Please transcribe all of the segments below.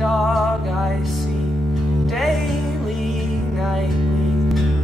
dog I see daily, nightly,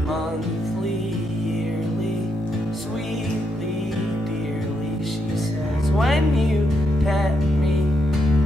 monthly, yearly, sweetly, dearly. She says, when you pet me,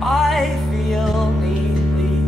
I feel neatly.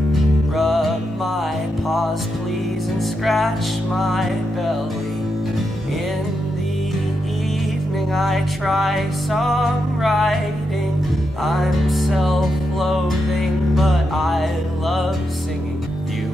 Rub my paws, please, and scratch my belly. In the evening, I try songwriting. I'm